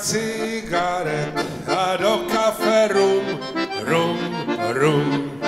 Cigaret a do kafe rum, rum, rum.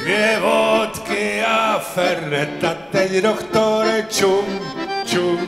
Dvě vodky a fernet a teď doktore čum, čum,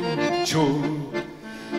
čum.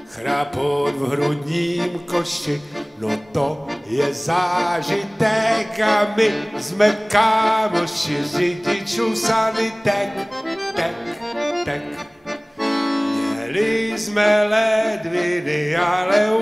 Chrápot v hrudním koši, no to je zážitek a my jsme kámoši řidičů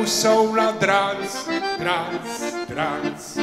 jsou na trans, trans, trans.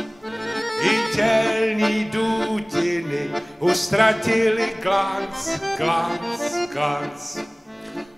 I tělní dutiny ustratili glanc, glanc, glanc.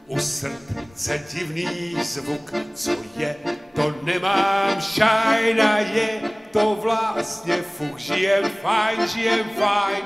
U srdce divný zvuk, co je, to nemám šajna, je to vlastně fuk. Žijem fajn, žijem fajn,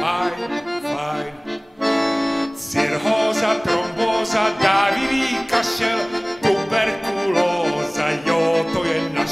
fajn, fajn. Cirhóza, trombóza, dávivý kašel, tuberkulóza,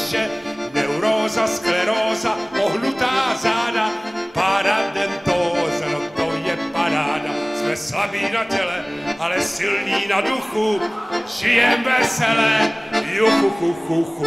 naše neuróza, skleróza, ohnutá záda, paradentóza, no to je paráda. Jsme slabí na těle, ale silní na duchu, žijem veselé, juchu, chu, chu.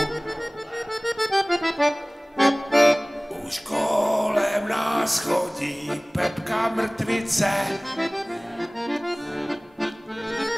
Už kolem nás chodí Pepka mrtvice,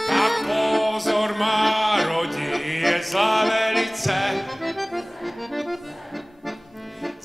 tak pozor má rodí, je zlá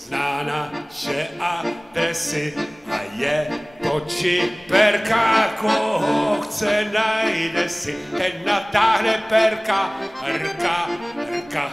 Zná naše adresy a je to čiperka, koho chce najde si, ten natáhne perka, rka, rka.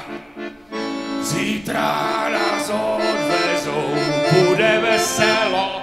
Zítra nás odvezou, bude veselo,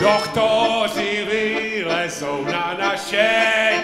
Doktoři vylezou na naše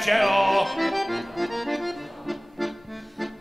tělo.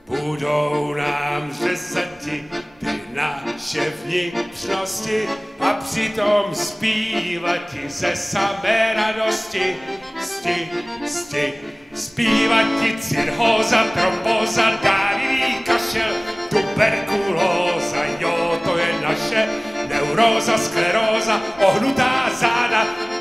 Budou nám řezati ty naše vnitřnosti a přitom zpívati ze samé radosti. Sti, sti, zpívati cirhóza, tromboza, dávivý kašel, tuberkulóza, jo, to je naše neuróza, skleróza, ohnutá záda,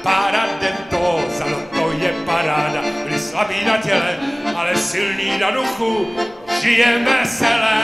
paradentóza, no to je paráda. Byli slabí na těle, ale silní na duchu, žijeme veselé,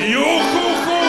juchu, chu,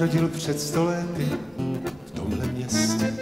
narodil před sto lety v tomhle městě,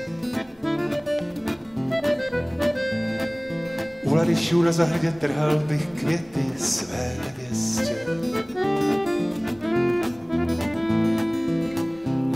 u Vladyšů na zahradě trhal bych květy své nevěstě.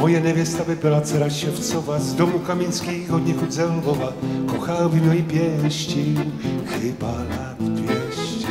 Moje nevěsta by byla dcera Ševcova, z domu Kamínských od někud ze Lvova, kochal by moji pěšti, chybala ještě.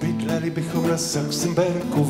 Bydleli bychom na Sachsenberku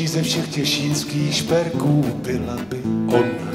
Nejhezčí ze všech těšínských šperků byla by ona.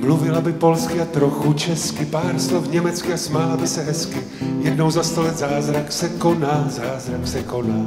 Mluvila by polsky a trochu česky, pár slov německy a smála by se hezky. Jednou za sto let zázrak se koná, zázrak se koná.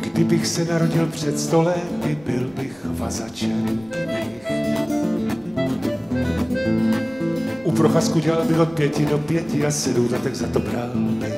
Kdybych se narodil před sto lety, byl bych vazačem U prochazku dělal bych od pěti do pěti a sedm letech za to bral bych.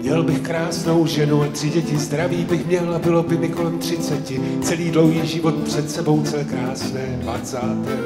Měl bych krásnou ženu a tři děti, zdraví bych měl a bylo by mi kolem třiceti. Celý dlouhý život před sebou, celé krásné dvacáté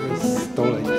století.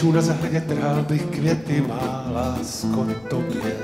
Když na zahradě trhal bych květy, má lásko tobě.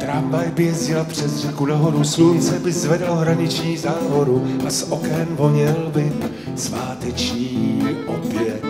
Tramvaj by jezdila přes řeku nahoru, slunce by zvedalo hraniční záhoru a z oken voněl by sváteční oběd.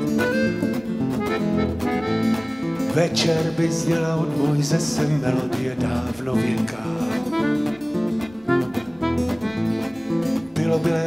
Večer by zněla od Mojzese melodie dávno věká.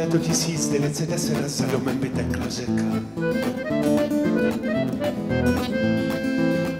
Léto 1910 a za domem by tekla řeka.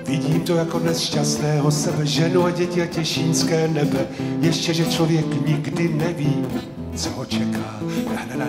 Vidím to jako dnes šťastného sebe, ženu a děti a těšínské nebe. Ještě, že člověk nikdy neví, co ho čeká. Na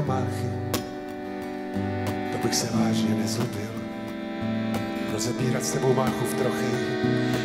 Máchy? To bych se vážně nezlobil. Rozebírat s tebou máchu v trochy.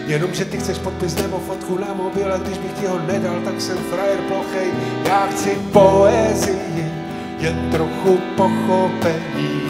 Jenomže ty chceš podpis nebo fotku na mobil a když bych ti ho nedal, tak jsem frajer plochej. Já chci poezii, jen trochu pochopení,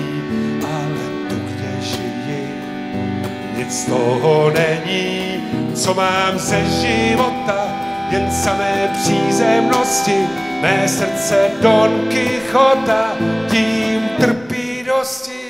ale tu, kde žiji, nic z toho není, co mám ze života, jen samé přízemnosti, mé srdce Don Quixota, tím trpí dosti.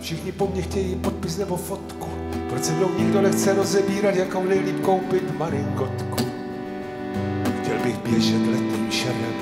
Všichni po mně chtějí podpis nebo fotku, proč se mnou nikdo nechce rozebírat, jakou nejlíp koupit maringotku. Chtěl bych běžet letým šerem,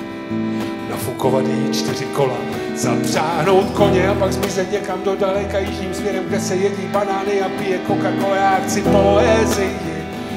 nafukovat její čtyři kola, zapřáhnout koně a pak zmizet někam do daleka jižním směrem, kde se jedí banány a pije Coca-Cola. Já chci poezii,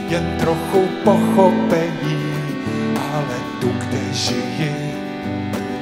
jen trochu pochopení, ale tu, kde žiji,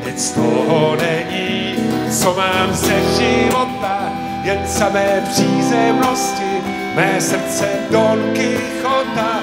nic z toho není, co mám ze života, jen samé přízemnosti, mé srdce Don Quixota,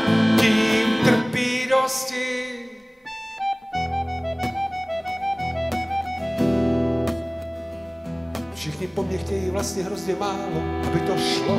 vlastně hrozně málo, aby to šlo,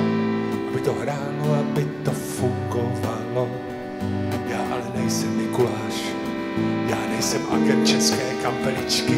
aby to hrálo, aby to fungovalo. Já ale nejsem Mikuláš, já nejsem agent české kampeličky.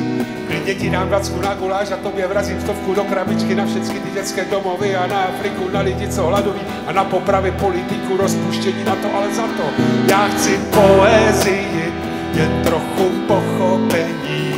Klidně ti dám dvacku na guláš a tobě vrazím stovku do krabičky na všechny ty dětské domovy a na Afriku, na lidi, co hladoví a na popravy politiku, rozpuštění na to, ale za to. Já chci poezii, jen trochu pochopení,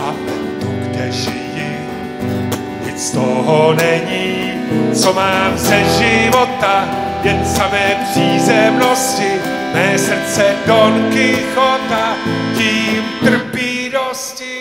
ale tu, kde nic z toho není, co mám ze života, jen samé přízemnosti, mé srdce Don Quixota, tím trpí dosti,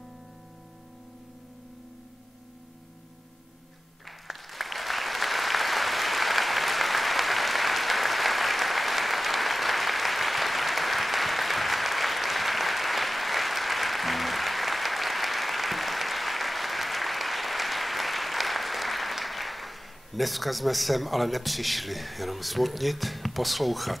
Dneska jsme sem ale nepřišli jenom smutnit, poslouchat.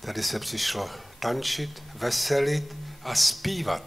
Tady se přišlo tančit, veselit a zpívat.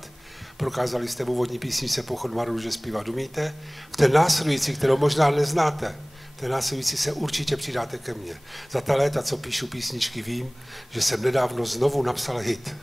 Prokázali jste v úvodní písničce Pochod Maru, že zpívat umíte. V té následující, kterou možná neznáte, v té následující se určitě přidáte ke mně. Za ta léta, co píšu písničky, vím, že jsem nedávno znovu napsal hit.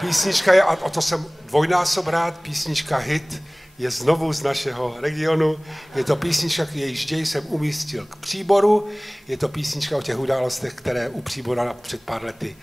Písnička je, a o to jsem dvojnásob rád, písnička hit, je znovu z našeho regionu. Je to písnička, jejíž děj jsem umístil k příboru. Je to písnička o těch událostech, které u příbora před pár lety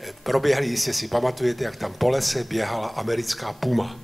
eh, proběhly. Jistě si pamatujete, jak tam po lese běhala americká puma.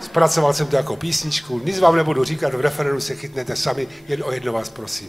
Zpracoval jsem to jako písničku, nic vám nebudu říkat, v referendu se chytnete sami, jen o jedno vás prosím.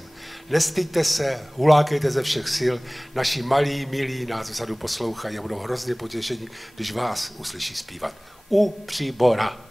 Nestyďte se, hulákejte ze všech sil, naši malí, milí nás vzadu poslouchají a budou hrozně potěšení, když vás uslyší zpívat. U příbora.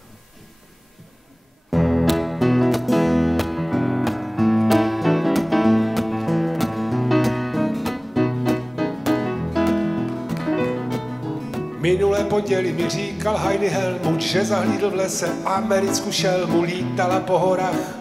Minulé pondělí mi říkal Heidi Helmut, že zahlídl v lese americkou šelmu, lítala po horách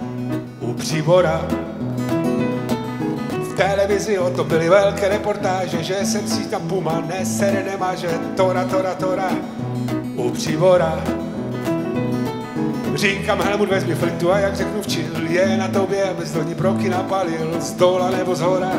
u přibora. V televizi o to byly velké reportáže, že si tam puma nesere že tora, tora, tora u přibora. Říkám Helmut, vezmi flintu a jak řeknu včil, je na tobě, abys do ní broky napalil, z dola nebo z hora,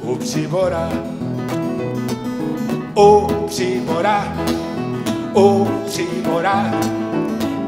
u přibora u příbora, u příbora,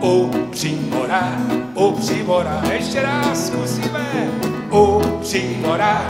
u příbora, u příbora. Ještě raz zkusíme. U příbora,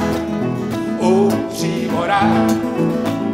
u příbora,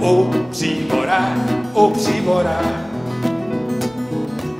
u příbora, u příbora.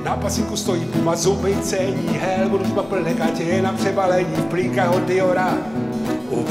Na pasinku stojí puma, zuby cení, helmu, už plné gatě na přebalení, v plínkách od Diora, u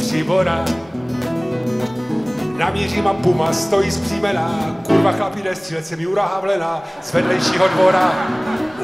Namířím a puma stojí zpřímená, kurva chlapí střílec jsem Jura Havlena z vedlejšího dvora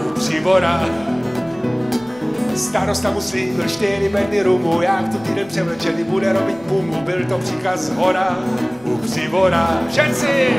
u přibora. Starosta mu slíbil čtyři bedny rumu, jak tu týden převlečený bude robit pumu, byl to příkaz hora u přibora. Všetci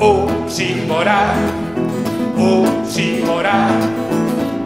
u přibora, u přibora,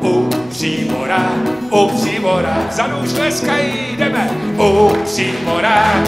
u přibora, u přibora. Za už tleskají, jdeme. U přibora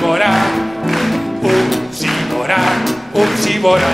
příbora, u příbora, u příbora.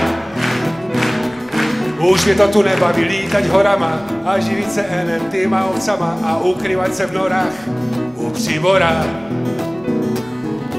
Už mě to tu nebaví lítať horama a živit se NNTma ovcama a ukryvat se v norách u příbora.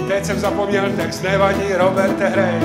Teď jsem zapomněl text, nevadí, Roberte, hrej.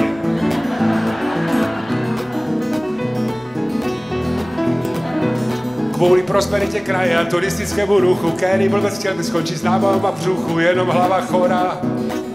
kvůli prosperitě kraje a turistickému ruchu, který byl bez chtěl by skončit s námama v břuchu, jenom hlava chora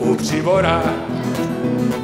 u přibora.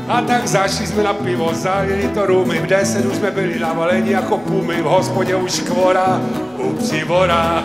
A tak zašli jsme na pivo, zalili to rumy, v deset už jsme byli navaleni jako pumy, v hospodě už kvora u přibora.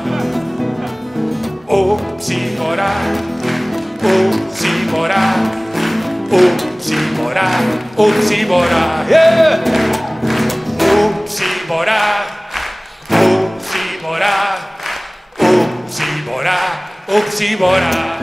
U přibora, u přibora, u přibora, u přibora, yeah! U přibora, u přibora, u přibora, u přibora.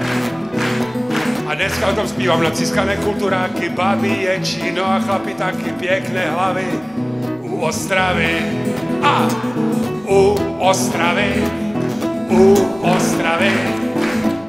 A dneska o tom zpívám. Na ciskané kulturáky, babi je čino a chlapi taky pěkné hlavy. U Ostravy. A u Ostravy, u Ostravy,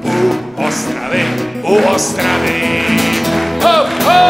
u Ostravy, u Ostravy. Ho, ho!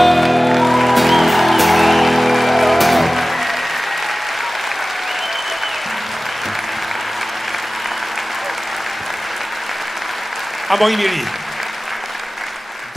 A moji milí,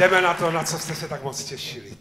jdeme na to, na co jste se tak moc těšili.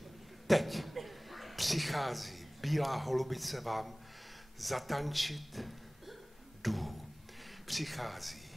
Teď přichází bílá holubice vám zatančit dům. Přichází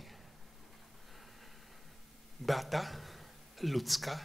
Bata, Lucka,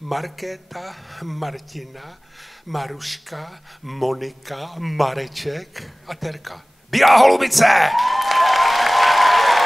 Markéta, Martina, Maruška, Monika, Mareček a Terka. Bílá holubice!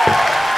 Ostrávo,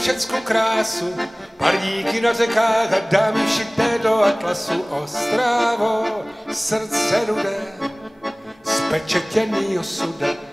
všeckou krásu, parníky na řekách a dámy šité do atlasu. Ostrávo, srdce rudé, spečetěný osudem.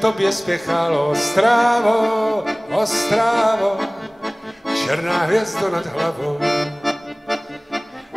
Tobě spěchal. Ostrávo, Ostrávo, černá hvězdo nad hlavou.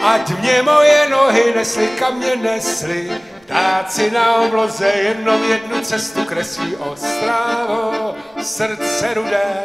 Ať mě moje nohy nesly, kam mě nesly, ptáci na obloze jenom jednu cestu kreslí. Ostrávo, srdce rudé,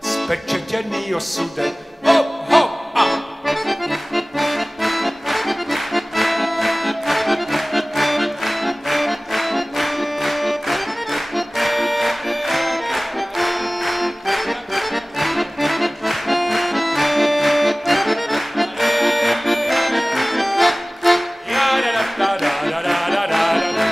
spečetěný osudem.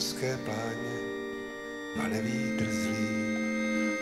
Haličské pláně, pane vítr zlý,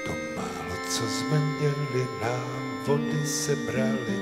to málo, co jsme měli, nám vody sebrali,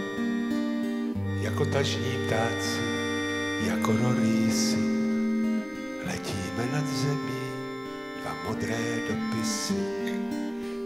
jako tažní ptáci, jako norýsy. Letíme nad zemí, dva modré dopisy,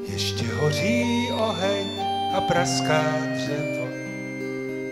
ještě hoří oheň a praská dřevo,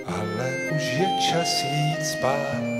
ale už je čas jít spát.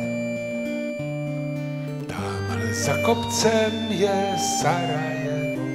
Za kopcem je Sarajevo,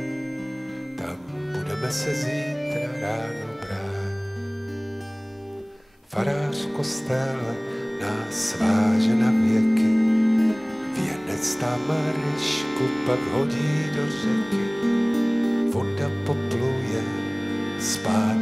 tam budeme se zítra ráno brát. Farář v kostele nás váže na věky, věnec tamarišku pak hodí do řeky. Voda popluje zpátky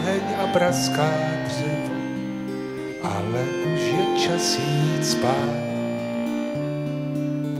oheň a praská dřevo, ale už je čas jít spát.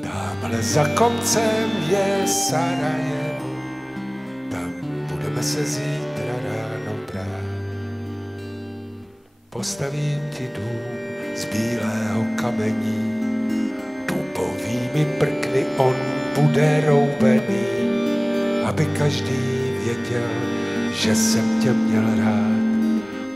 Tamhle za kopcem je Sarajevo, tam budeme se zítra ráno brát. Postavím ti dům z bílého kamení, dubovými prkny on bude roubený, aby každý věděl, že jsem tě měl rád.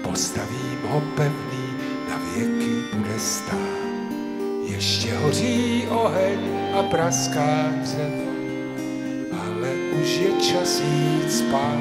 Postavím ho pevný, na věky bude stát. Ještě hoří oheň a praská dřevo, ale už je čas jít spát.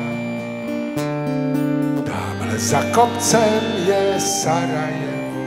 Tamhle za kopcem je Sarajevo,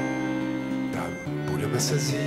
tam budeme se zítra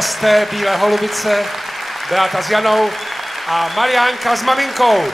hosté Bílé holubice, Beata s Janou a Mariánka s maminkou.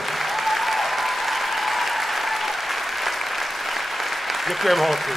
Děkujeme holky.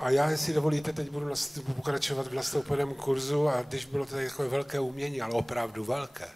A já, jestli dovolíte, teď budu pokračovat v nastoupeném kurzu a když bylo to takové velké umění, ale opravdu velké,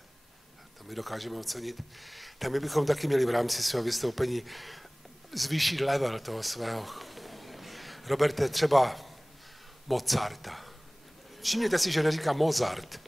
my dokážeme ocenit, tak my bychom taky měli v rámci svého vystoupení zvýšit level toho svého. Roberte, třeba Mozarta. Všimněte si, že neříká Mozart,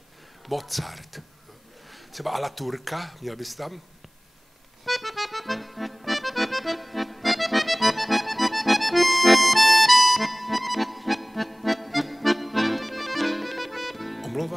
Mozart. Třeba Ala Turka, měl bys tam?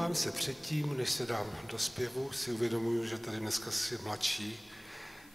Omlouvám se předtím, než se dám do zpěvu, si uvědomuju, že tady dneska si mladší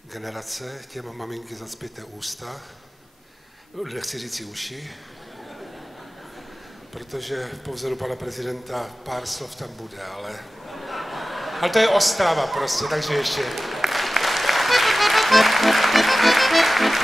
generace, těm maminky zacpěte ústa, nechci říct si uši, protože po vzoru pana prezidenta pár slov tam bude, ale... Ale to je Ostrava prostě, takže ještě...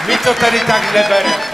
My to tady tak nebereme.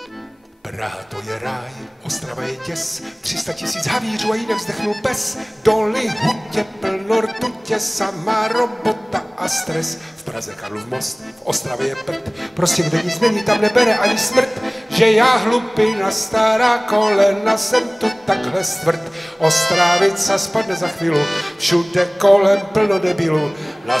Praha to je ráj, Ostrava je děs, 300 tisíc havířů a jinak vzdechnul pes. Doly, hutě, plno rtutě, samá robota a stres. V Praze Karlov most, v Ostravě je prd, prostě kde nic není, tam nebere ani smrt. Že já hlupina stará kolena, jsem tu takhle stvrd. Ostrávica spadne za chvíli, všude kolem plno debilů. Na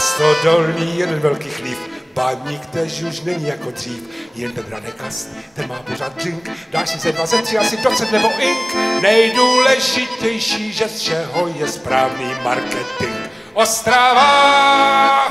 stodolní jeden velký chlív, Báník tež už není jako dřív, jen ten ranekast, ten má pořád drink, dáš si ze dva, ze tři, asi docet nebo ink. Nejdůležitější, že z čeho je správný marketing. Ostrava,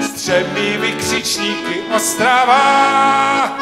s třemi vykřičníky Ostrava,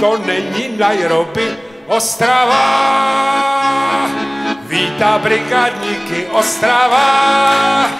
to není Nairobi, Ostrava, vítá brigádníky Ostrava,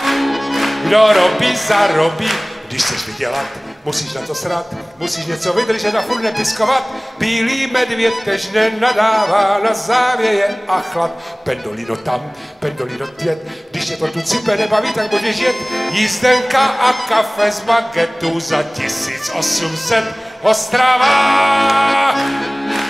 kdo robí, zarobí, když chceš vydělat, musíš na to srat, musíš něco vydržet a furt nepiskovat. Bílý medvěd tež nenadává na závěje a chlad. Pendolino tam, pendolino tět, když je to tu cipe nebaví, tak budeš jet. Jízdenka a kafe z bagetu za 1800. Ostrava,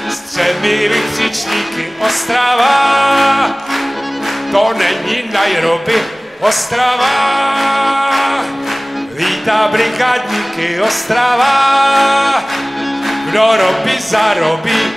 s třemi vykřičníky Ostrava, to není Nairobi, Ostrava vítá brigádníky Ostrava, kdo robí, zarobí.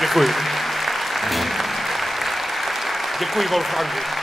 Děkuji. Děkuji, Wolfgangu.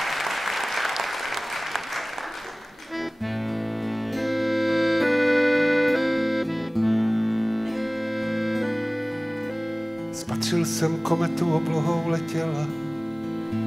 Spatřil jsem kometu oblohou letěla,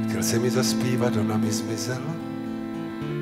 chtěl jsem mi zaspívat, ona mi zmizela.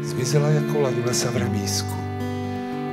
Zmizela jako laň lesa v remísku.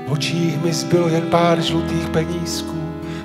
V očích mi zbylo jen pár žlutých penízků.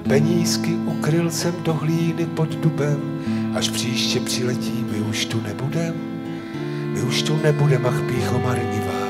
Penízky ukryl jsem do hlíny pod dubem, až příště přiletí, my už tu nebudem. My už tu nebudem, ach pícho marnivá.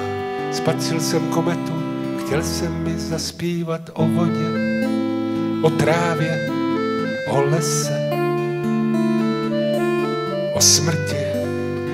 Spatřil jsem kometu, chtěl jsem mi zaspívat o vodě, o trávě, o lese, o smrti,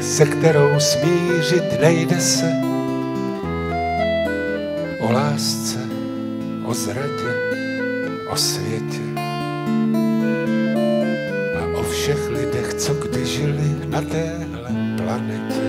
se kterou smířit nejde se, o lásce, o zradě, o světě. A o všech lidech, co kdy žili na téhle planetě.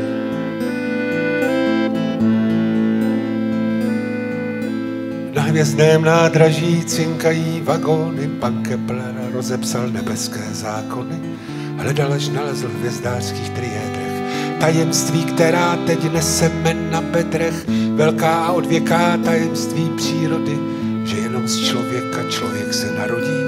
Na hvězdném nádraží cinkají vagóny, pan Kepler rozepsal nebeské zákony hledal, až nalezl v hvězdářských triédrech. Tajemství, která teď neseme na bedrech, velká a odvěká tajemství přírody, že jenom z člověka člověk se narodí,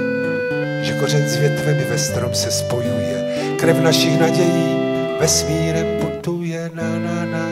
že kořen s větvemi ve strom se spojuje, krev našich nadějí vesmírem putuje. Na na na.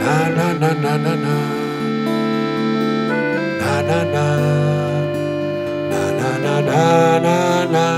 Na na na na na na. Na na na. Na na na na na na,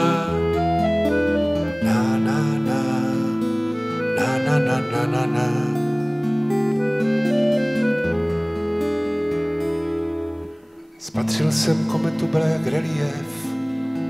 Spatřil jsem kometu byla jak relief,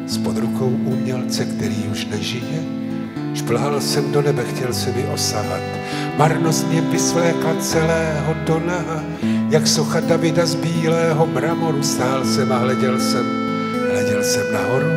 spod rukou umělce, který už nežije. Šplhal jsem do nebe, chtěl se mi osahat. Marnost mě vysvlékla celého do naha, jak socha Davida z bílého mramoru. Stál jsem a hleděl jsem, hleděl jsem nahoru,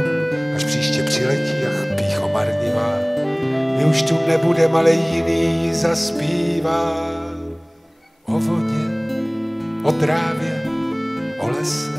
až příště přiletí, ach, pícho marnivá. My už tu nebudem, ale jiný zaspívá o vodě, o trávě, o lese,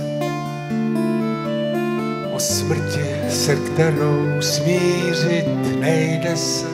o smrti, se kterou smířit nejde se,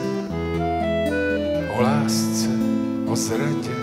o lásce, o zradě,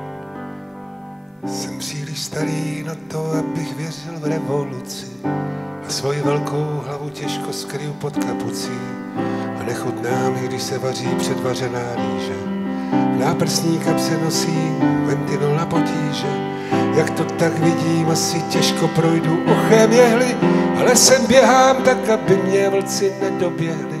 těžko projdu ochem jehly, ale sem běhám tak, aby mě vlci nedoběhli.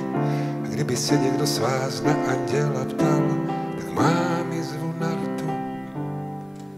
A kdyby se někdo z vás na anděla ptal, tak mám ji zvu na rtu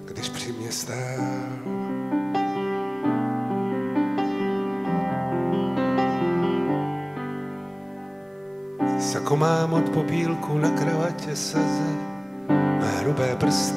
když při mě stál. Sako mám od popílku na kravatě saze, mé hrubé prsty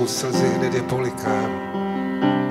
tečou slzy, hned je polikám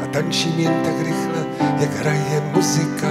a tančím jen tak rychle, jak hraje muzika.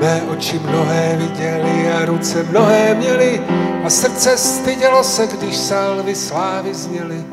Mé oči mnohé viděli a ruce mnohé měli a srdce stydělo se, když salvy slávy zněly.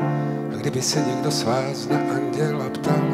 A kdyby se někdo z vás na anděla ptal,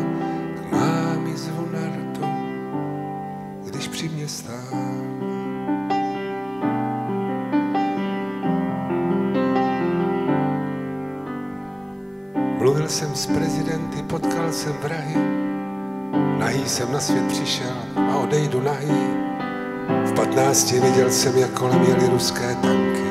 jsem vrahy, Nahý jsem na svět přišel a odejdu nahý. V patnácti viděl jsem, jak kolem jeli ruské tanky.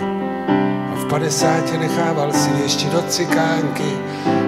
A v padesátě nechával si ještě do cikánky.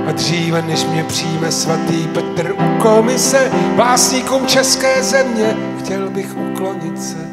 A dříve, než mě přijme svatý Petr u komise, básníkům české země, chtěl bych uklonit se.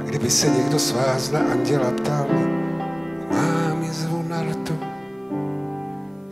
A kdyby se někdo z vás na anděla ptal, mám ji zvu na rtu,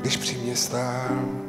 když při mě stál.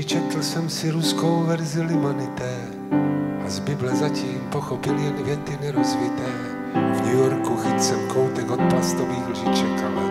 Paříži četl jsem si ruskou verzi Limanité a z Bible zatím pochopil jen věty nerozvité. V New Yorku chyt jsem koutek od plastových lžiček, ale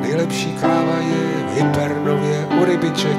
nejlepší káva je v Hypernově u rybiček.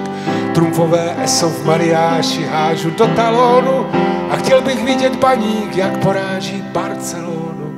Trumfové eso v mariáši hážu do talónu a chtěl bych vidět baník, jak poráží Barcelonu.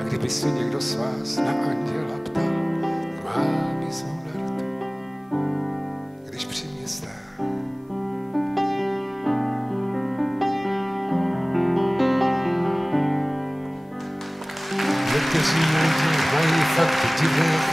A kdyby si někdo z vás na anděla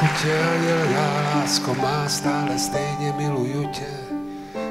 ale já, lásko má, stále stejně miluju tě.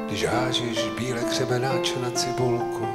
Když hážeš bílé křebenáče na cibulku,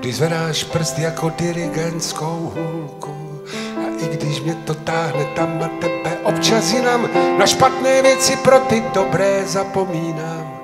když zvedáš prst jako dirigentskou hůlku, a i když mě to táhne tam a tebe občas jinam, na špatné věci pro ty dobré zapomínám.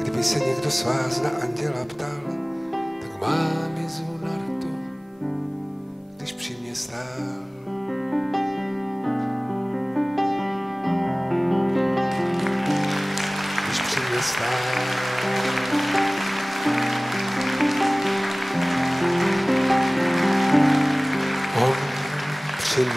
Kdyby se někdo z vás na anděla ptal,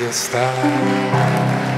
při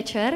večer.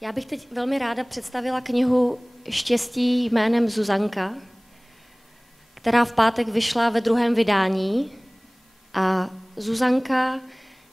Já bych teď velmi ráda představila knihu Štěstí jménem Zuzanka, která v pátek vyšla ve druhém vydání. A Zuzanka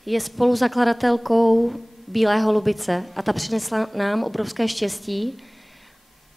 je spoluzakladatelkou Bílé holubice a ta přinesla nám obrovské štěstí.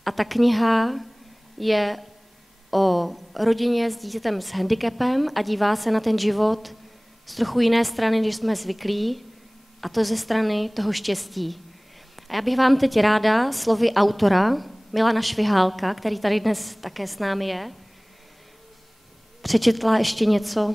A ta kniha je o rodině s dítětem s handicapem a dívá se na ten život z trochu jiné strany, než jsme zvyklí, a to ze strany toho štěstí. A já bych vám teď ráda slovy autora, Milana Švihálka, který tady dnes také s námi je, přečetla ještě něco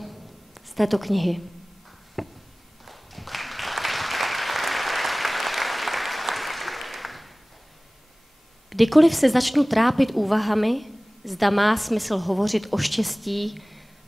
z této knihy. Kdykoliv se začnu trápit úvahami, zda má smysl hovořit o štěstí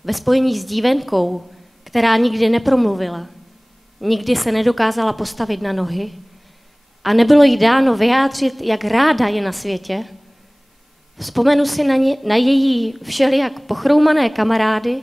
ve spojení s dívenkou, která nikdy nepromluvila, nikdy se nedokázala postavit na nohy a nebylo jí dáno vyjádřit, jak ráda je na světě, vzpomenu si na, ně, na její všelijak pochroumané kamarády,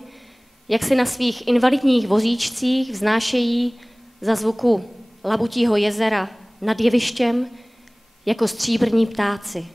jak si na svých invalidních vozíčcích vznášejí za zvuku labutího jezera nad jevištěm jako stříbrní ptáci.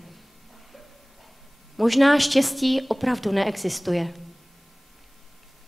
Možná štěstí opravdu neexistuje,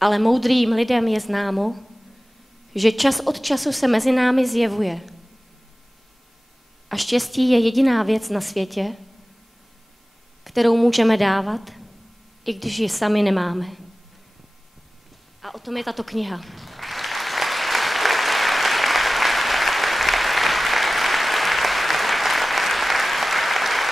ale moudrým lidem je známo, že čas od času se mezi námi zjevuje. A štěstí je jediná věc na světě, kterou můžeme dávat, i když ji sami nemáme. A o tom je tato kniha.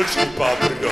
Mlčky, páprdo.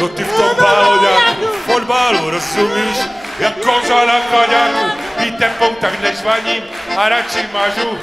No ty v tom báloňáku, fotbalu rozumíš? Jak koza na klaňáku, víte tak nežvaním a radši mažu.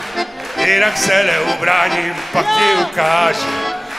Jinak se neubráním, pak ti ukážu.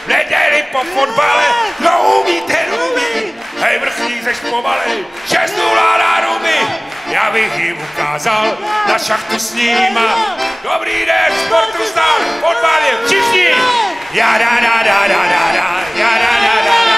Neděli po fotbale, kdo umí, ten umí. Hej, vrchní seš pomalej, 6-0 na rumy. Já bych jim ukázal na šachtu s nima. Dobrý den, sportu zdar, fotbal je všichni. Ja da da da da da da, ja da da da da.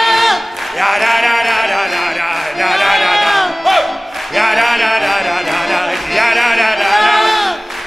Ja da da da da da da, da da da da. Ja da da da da da da, ja da da da da.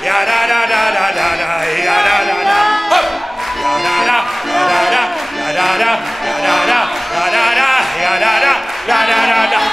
Ja da da da da da da, ja da da da. Ja da da, ja da da, ja da da, ja da da, ja da da, ja da da, ja da da da.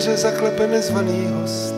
Dveře zaklepe nezvaný host.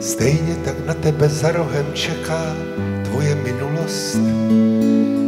Stejně tak na tebe za rohem čeká tvoje minulost.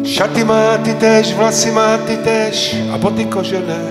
Šaty má ty též, vlasy má ty též a boty kožené.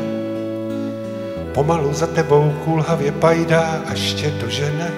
Pomalu za tebou kulhavě pajdá, až tě dožene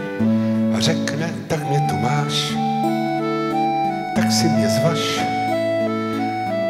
a řekne, tak mě tu máš, tak si mě zvaž,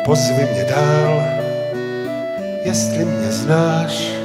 pozvi mě dál, jestli mě znáš,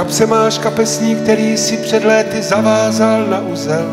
kapse máš kapesník, který si před léty zavázal na uzel.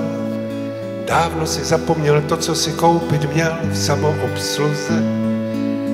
Dávno si zapomněl to, co si koupit měl v samoobsluze.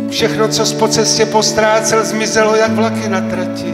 Všechno, co po cestě postrácel, zmizelo jak vlaky na trati.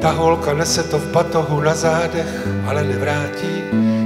Ta holka nese to v batohu na zádech, ale nevrátí,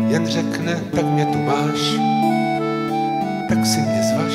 jen řekne, tak mě tu máš tak si mě zvaž,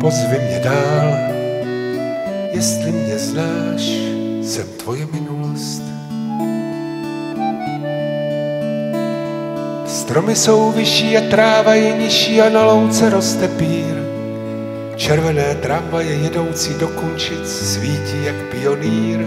pozvi mě dál, jestli mě znáš, jsem tvoje minulost. Stromy jsou vyšší a tráva je nižší a na louce roste pír. Červené tramvaje jedoucí do Kunčic svítí jak pionýr.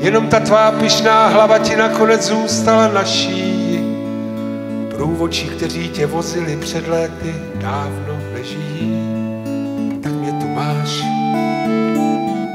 Jenom ta tvá pyšná hlava ti nakonec zůstala naší. Průvočí, kteří tě vozili před léty, dávno nežijí. Tak mě tu máš,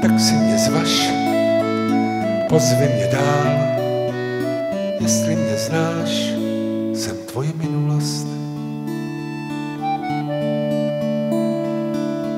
tak si mě zvaž, Pozvi mě dál, jestli mě znáš, jsem tvoje minulost.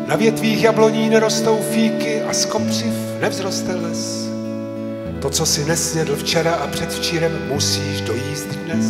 Na větvích jabloní nerostou fíky a z kopřiv nevzroste les. To, co si nesnědl včera a předvčírem, musíš dojíst dnes.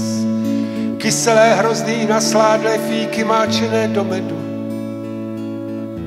Kyselé, hrozný, nasládlé fíky máčené do medu.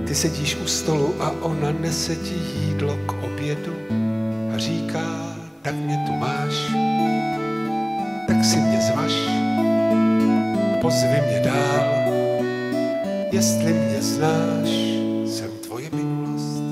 Ty sedíš u stolu a ona nese ti jídlo k obědu říká, tak mě tu máš, tak si mě zvaš, pozvi mě dál, jestli mě znáš, jsem tvoje minulost.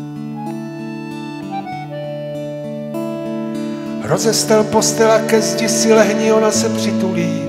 Rozestel postela ke zdi si lehni, ona se přitulí.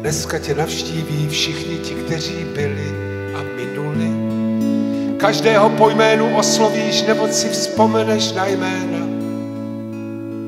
Dneska tě navštíví všichni ti, kteří byli. Každého po jménu oslovíš, nebo si vzpomeneš na jména.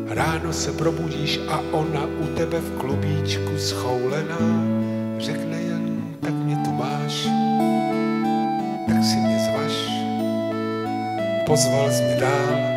Ráno se probudíš a ona u tebe v klubíčku schoulená řekne jen, tak mě tu máš, tak si mě zvaš. Pozval jsi mě dál,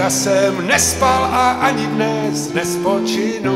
Včera jsem nespal a ani dnes nespočinu.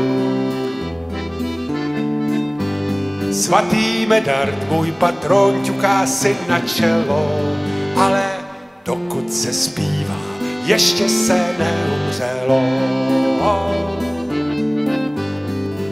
Svatý Medard, můj patron, ťuká si na čelo, ale dokud se zpívá, ještě se neumřelo.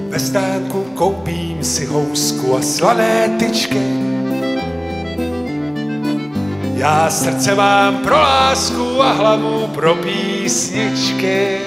Ve stánku koupím si housku a slané tyčky. Já srdce mám pro lásku a hlavu pro písničky.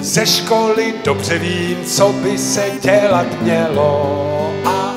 Ze školy dobře vím, co by se dělat mělo. A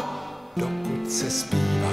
dokud se zpívá,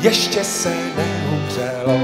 ještě se neumřelo.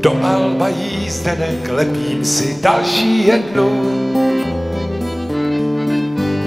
Do Alba jízdenek lepím si další jednu.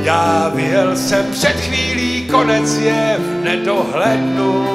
Já vyjel jsem před chvílí, konec je v nedohlednu.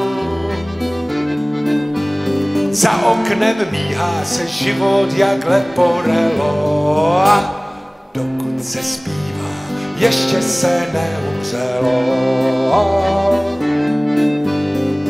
Za oknem míhá se život jak leporelo a dokud se zpívá, ještě se neumřelo.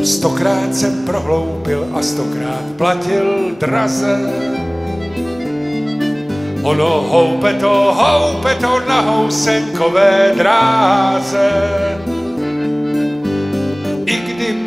Stokrát jsem prohloupil a stokrát platil draze. Ono houpe to, houpe to na housenkové dráze.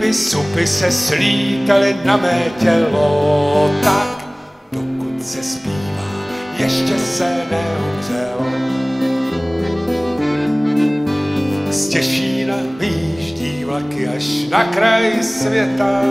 Kdyby supy se slítaly na mé tělo, tak dokud se zpívá, ještě se neumřelo. Z Těšína výjíždí vlaky až na kraj světa.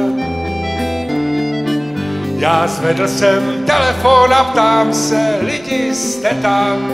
Já zvedl jsem telefon a ptám se, lidi jste tam?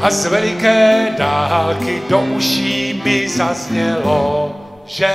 A z veliké dálky do uší mi zaznělo, že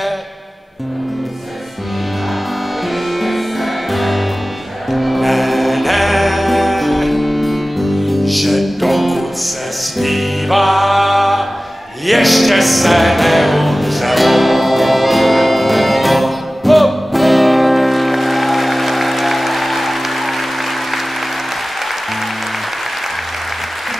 ne, ne, že dokud se zpívá, ještě se neumřelo.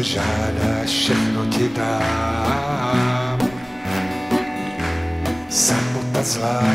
Všechno, co žádáš, všechno ti dám. Samota zlá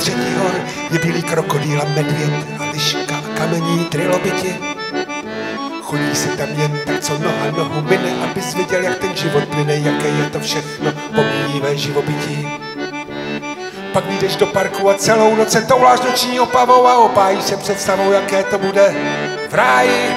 třetí hor je bílý krokodýl a medvěd a liška a kamení trilobiti. Chodí si tam jen tak, co noha nohu mine, abys viděl, jak ten život plyne, jaké je to všechno pomíjivé živobytí. Pak vyjdeš do parku a celou noc se touláš noční opavou a opájíš se představou, jaké to bude v ráji.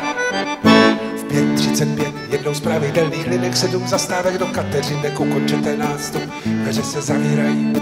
V 5.35 jednou z pravidelných linek sedm zastávek do Kateřinek ukončete nástup, dveře se zavírají.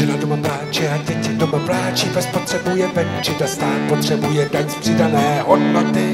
Žena doma pláče a děti doma pláčí, pes potřebuje venčit a stát potřebuje daň z přidané hodnoty.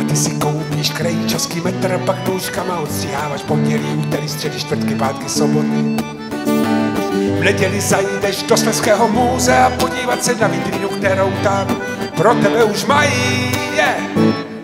A ty si koupíš krajíčovský metr pak nůžkama odstříháváš pondělí, úterý, středy, čtvrtky, pátky, soboty. V neděli zajdeš do Slezského muzea podívat se na vitrínu, kterou tam pro tebe už mají. Yeah.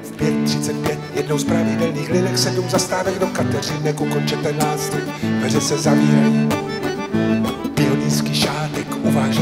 V 5.35 jednou z pravidelných linek sedm zastávek do Kateřinek ukončete nástup, dveře se zavírají.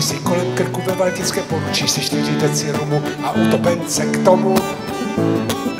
Si kolem krku ve Valtické poručí si čtyři deci rumu a utopence k tomu.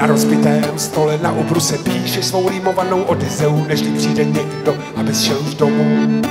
Na rozbitém stole na obruse píše svou rýmovanou odizeu, nežli přijde někdo, aby šel už domů.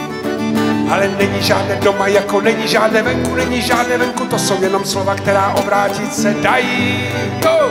Ale není žádné doma, jako není žádné venku, není žádné venku, to jsou jenom slova, která obrátit se dají. Jo!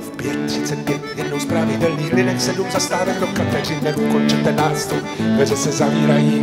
V 5.35 jednou z pravidelných linek sedm zastávek do Kateřinek ukončete nástup, dveře se zavírají.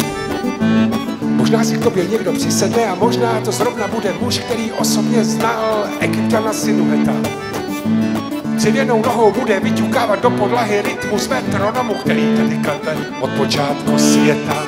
Možná si k tobě někdo přisedne a možná to zrovna bude muž, který osobně znal Egyptana Sinuheta. Dřevěnou nohou bude vyťukávat do podlahy rytmu mu své tronomu, který tady klepe od počátku světa.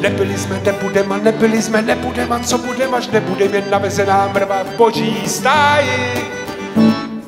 Nebyli jsme, nebudem a nebyli jsme, nebudem a co budem, až nebudem jen navezená mrva v boží stáji.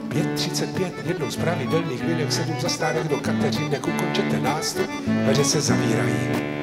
5.35, jednou z pravidelných linek, sedm zastávek do Kateřinek, ukončete nástup, dveře se zavírají.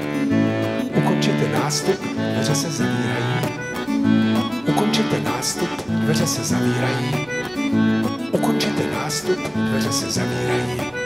Ukončete nástup, dveře se zavírají. Ukončete nástup, dveře se zavírají. Ukončete nástup, dveře se zavírají.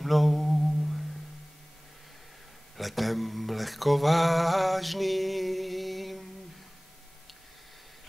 Tajemnou, letem lehkovážným,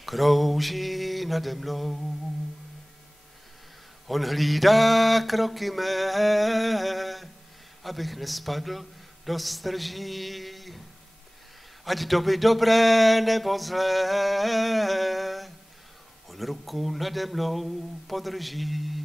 krouží nade mnou. On hlídá kroky mé, abych nespadl do strží ať doby dobré nebo zlé, on ruku nade mnou podrží.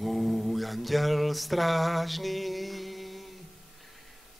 Můj anděl strážný,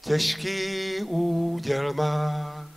těžký úděl má,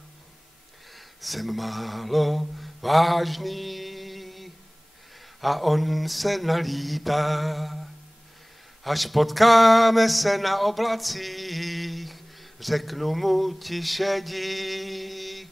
jsem málo vážný a on se nalítá, až potkáme se na oblacích, řeknu mu tiše dík.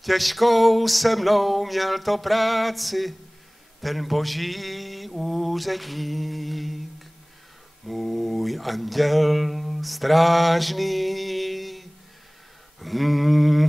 Těžkou se mnou měl to práci, ten boží úředník. Můj anděl strážný. Hmm,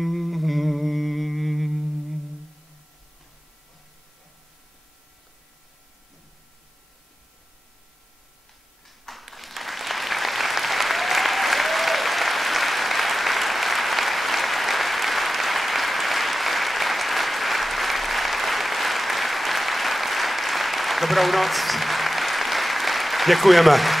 Děkujeme.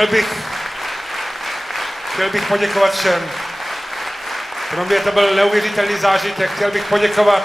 Chtěl bych, chtěl bych poděkovat všem. Pro mě to byl neuvěřitelný zážitek. Chtěl bych poděkovat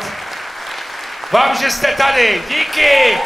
vám, že jste tady. Díky!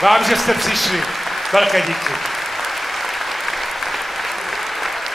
Vám, že jste přišli. Velké díky.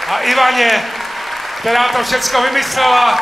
A Ivaně, která to všecko vymyslela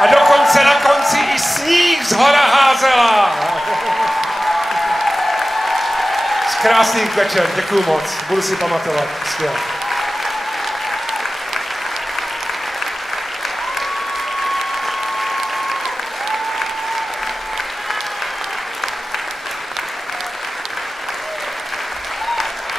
a dokonce na konci i sníh z hora házela. Krásný večer, děkuji moc, budu si pamatovat. Skvěle.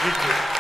Díky.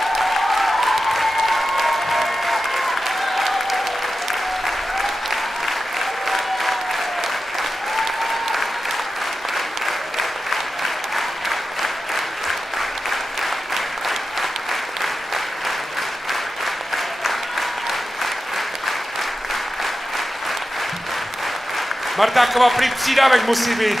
Prý přídavek musí být.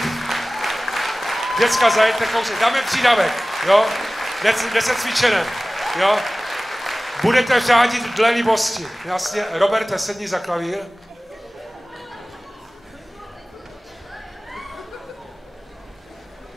Děcka, zajďte kousek. Dáme přídavek, jo? Deset cvičené, jo? Budete řádit dle libosti. Jasně, Roberte, sedni za klavír.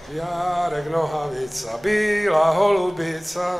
Járek nohavica, bílá holubica.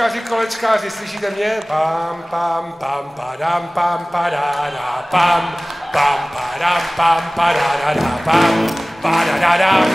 Vozíčkáři, kolečkáři, slyšíte mě? Pam, pam, pam, padam, pam, padáda, pam, pam, padam, pam, padáda, pam, padadada,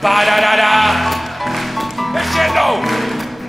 padadada. Ještě jednou.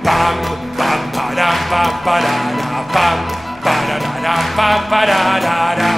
Pam, pam, padam, pam, padáda, pam, padadada, pam, padadada,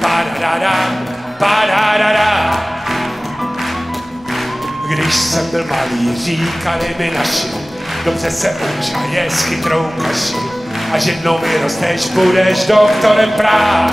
padadada, padadada. Když jsem byl malý, říkali mi naši, dobře se uč a je s chytrou kaši. A že jednou vyrosteš, budeš doktorem práv.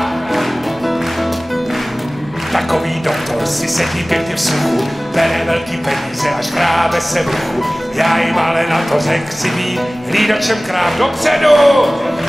Takový doktor si sedí pěkně v suchu, bere velký peníze až kráve se v ruchu. Já jim ale na to řek, chci mít hlídačem kráv dopředu.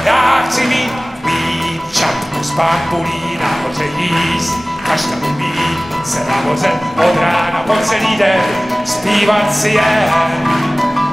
Já chci mít, mít čapku z bambulí nahoře jíst, kaštanu mít se nahoře od rána po celý den, zpívat si je,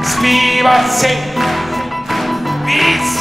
zpívat si víc.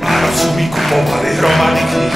Vánocu mi kupovali hromady knih,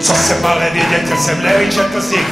co jsem ale vědět, jsem nevyčetl z nich.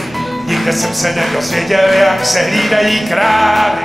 Nikde jsem se nedozvěděl, jak se hlídají krávy.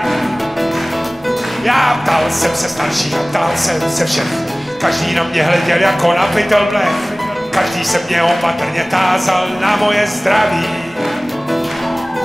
Já ptal jsem se starších a ptal jsem se všech. Každý na mě hleděl jako na pytel blech. Každý se mě opatrně tázal na moje zdraví.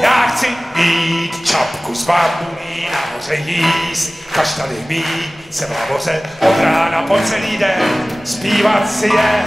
Já chci mít čapku z bambulí, nahoře jíst, kaštany mít, se v lavoře od rána po celý den, zpívat si je,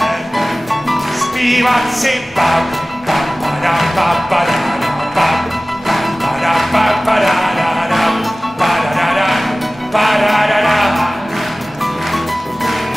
zpívat si pam, pam, padam, pam, padam, pam, pam, padam, pam, padam, padadadam, padadadam.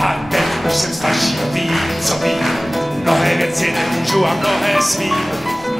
A teď už jsem starší, vím, co vím, mnohé věci nemůžu a mnohé smím.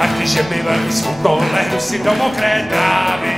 A když je mi velmi smutno, lehnu si do mokré trávy.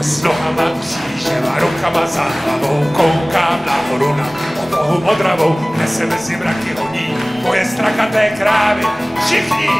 S nohama křížem a rukama za hlavou koukám nahoru na oblohu modravou, kde se mezi mraky honí moje strakaté krávy. Všichni,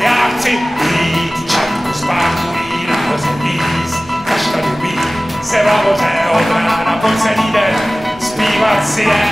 já chci mít čapku z báchulí nahoře jíst, kaštany mít, se nahoře od rána po celý den, zpívat si je,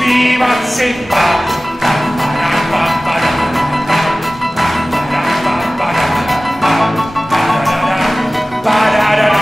Viva sempre! Ba-da-da.